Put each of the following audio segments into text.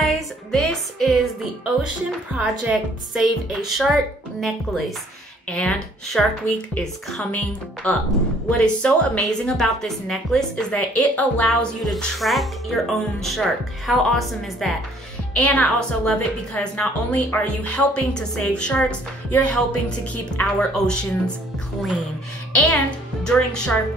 guys, this is the Ocean Project Save a Shark necklace and Shark Week is coming up. What is so amazing about this necklace is that it allows you to track your own shark. How awesome is that? And I also love it because not only are you helping to save sharks, you're helping to keep our oceans clean. And during Shark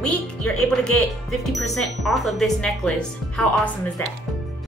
Week, you're able to get 50% off of this necklace. How awesome is that?